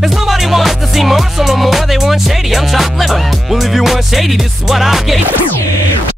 Cause nobody wants to see Marshall no more. They want shady, I'm chopped liver. Well, if you want shady, this is what I'll get.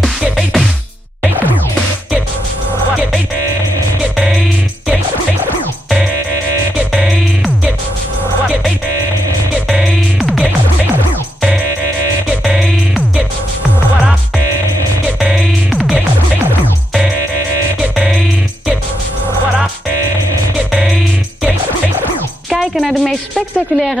Naar de meest spectaculaire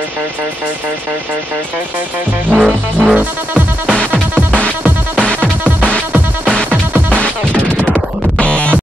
Thank you.